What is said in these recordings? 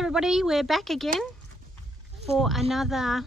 everybody, we're back again for another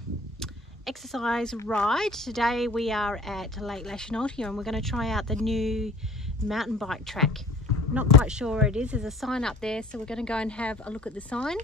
exercise ride. Today we are at Lake Leschenaultia and we're going to try out the new mountain bike track. Not quite sure where it is, there's a sign up there so we're going to go and have a look at the sign.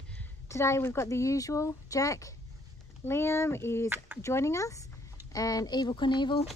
Today we've got the usual, Jack, Liam is joining us and Evil Knievel,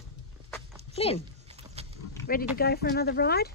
Flynn. Ready to go for another ride?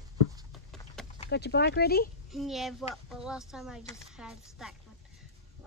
Got your bike ready? Yeah, but, but last time I just had stacked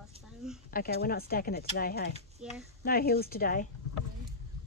last time. Okay, we're not stacking it today, hey? Yeah. No hills today.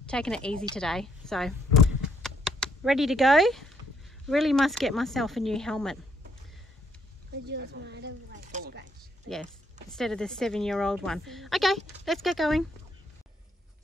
Taking it easy today. So, ready to go. Really must get myself a new helmet. But yours might have like scratched. Yes, instead of the seven-year-old one. Okay, let's get going.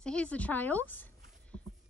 So here's the trails.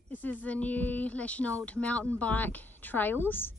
This is the new Leschenault mountain bike trails.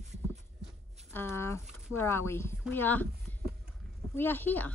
Uh, where are we? We are we are here,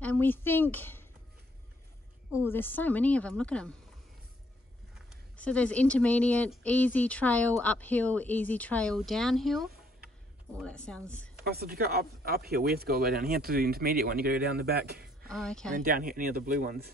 and we think. Oh, there's so many of them. Look at them. So there's intermediate, easy trail uphill, easy trail downhill. Oh, that sounds. Oh, so to go up uphill, we have to go all the way down here to the intermediate one. You go down the back, Oh, and okay. then down here any of the blue ones.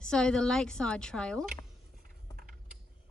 So the lakeside trail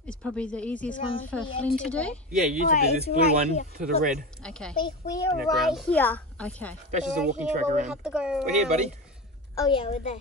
is probably the easiest one for Flynn to today. do. Yeah, usually do this blue right one here. to the Look. red. Okay, We, we are right ground. here. okay. That's just a walking here, track but We around. have to go around. We're here, buddy. Oh yeah, we're there.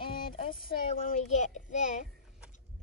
And also when we get there,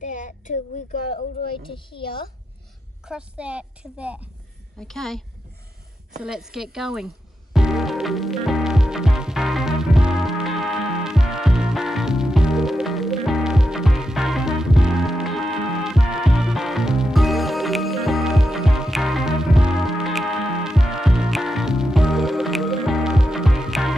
there to we go all the way to here, cross that to there. Okay. So let's get going.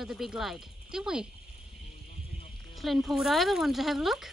Of the big lake, didn't we? Flynn pulled over, wanted to have a look.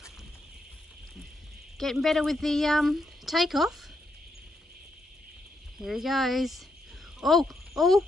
Getting better with the um, takeoff. Here he goes. Oh, oh.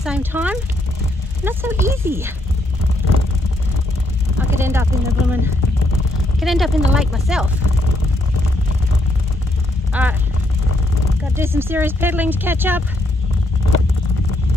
Same time. Not so easy. I could end up in the blooming, could end up in the lake myself. Alright, gotta do some serious pedaling to catch up.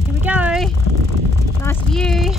Here we go. Nice view.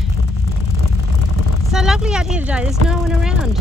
So lovely out here today, there's no one around.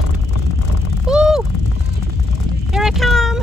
Woo! Here I come!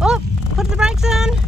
Oh, put the brakes on.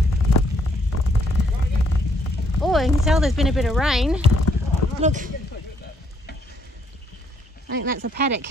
Oh, I can tell there's been a bit of rain. Look. I think that's a paddock,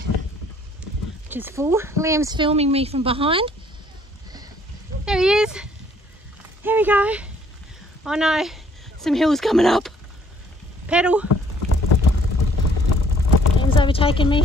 which is full. Liam's filming me from behind. There he is. Here we go. Oh no, some hills coming up. Pedal. Liam's overtaken me.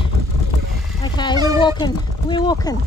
Okay, we're walking. We're walking.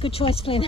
Good choice, Flynn.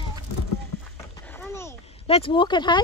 Honey. Let's walk it, hey?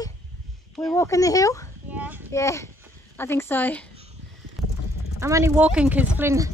We're walking the hill? Yeah. I think so. I'm only walking because Flynn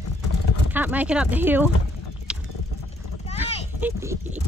can't make it up the hill.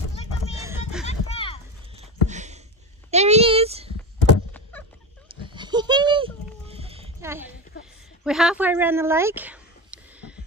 There he is. Okay. We're halfway around the lake.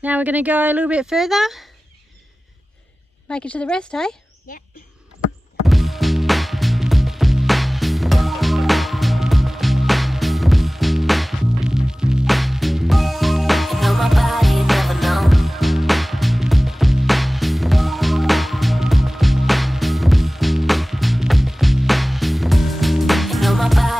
Now we're going to go a little bit further. Make it to the rest, eh? Yeah.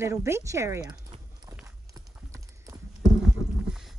Little beach area.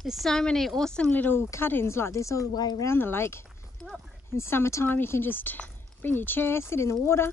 There's so many awesome little cut-ins like this all the way around the lake. Look. In summertime you can just bring your chair, sit in the water.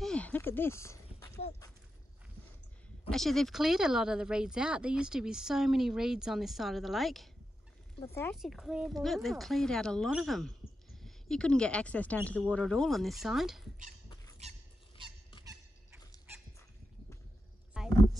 Yeah, look at this. Look. Actually, they've cleared a lot of the reeds out. There used to be so many reeds on this side of the lake. But they actually cleared Look, they've cleared out a lot of them. You couldn't get access down to the water at all on this side.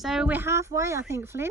So we're halfway, I think, Flynn.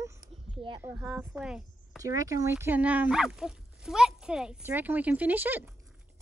Yeah, we're halfway. Do you reckon we can? Um, It's wet today. Do you reckon we can finish it?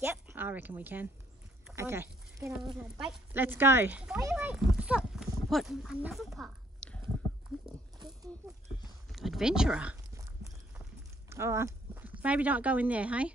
Yep. I reckon we can. Okay, Get on let's go. Wait, wait. Stop. What Another part. adventurer? Oh, uh, maybe not go in there, hey?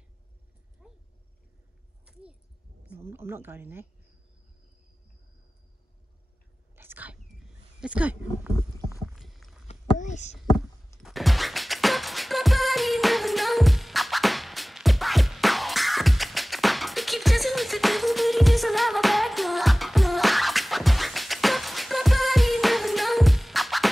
No, I'm not going in there. Let's go. Let's go.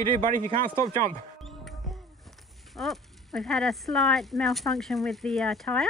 You do, buddy. If you can't stop, jump. Oh, we've had a slight malfunction with the uh, tyre.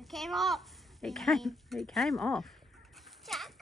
It came off. It came, it came off. Jack.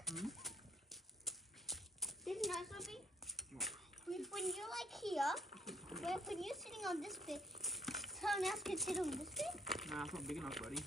Did you know something? When, when you're like here, when, when you're sitting on this bit, someone else can sit on this bit. Nah, it's not big enough, buddy.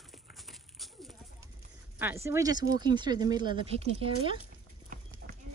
All right, so we're just walking through the middle of the picnic area.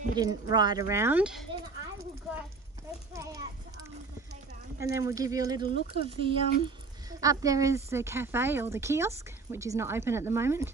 We didn't ride around. Then I will go, go play at the playground. And then we'll give you a little look of the, um, up there is the cafe or the kiosk, which is not open at the moment.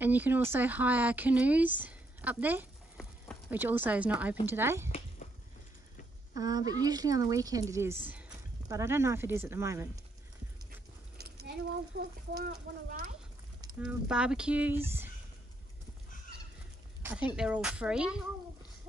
And you can also hire canoes up there, which also is not open today. Uh, but usually on the weekend it is. But I don't know if it is at the moment. Anyone want to ride? Um, barbecues. I think they're all free.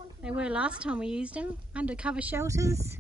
Anyone want to They were last time we used them. Undercover shelters.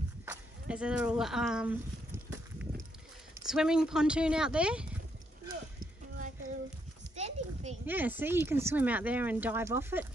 There's a little um, swimming pontoon out there. And like a little standing thing. Yeah, see, you can swim out there and dive off it.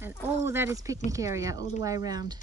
And all that is picnic area all the way around.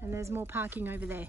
And there's more parking over there.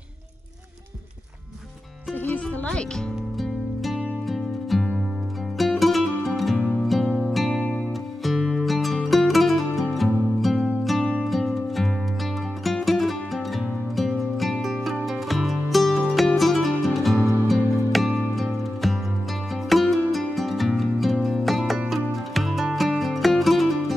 So here's the lake.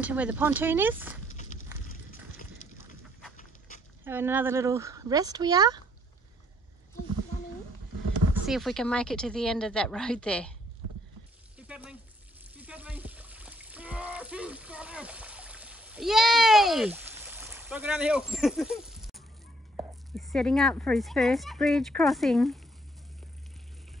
We rode around to where the pontoon is. Having another little rest we are. See if we can make it to the end of that road there. Keep pedaling. Keep pedaling. She's got it. Yay! Don't go down the hill. He's setting up for his first bridge crossing.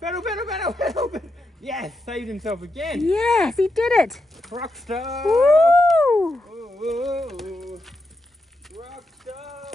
pedal, pedal, pedal, pedal. Yes, saved himself again. Yes, he did it! Rock star. Woo! Oh, oh, oh. Rock star.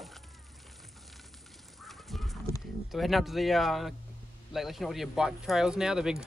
So we're heading up to the uh, Lake Leschenaultia bike trails now, the big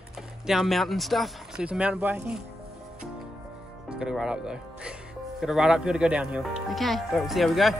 down mountain stuff. See some mountain biking. Gotta ride up though. Gotta ride uphill to go downhill. Okay. But we'll see how we go.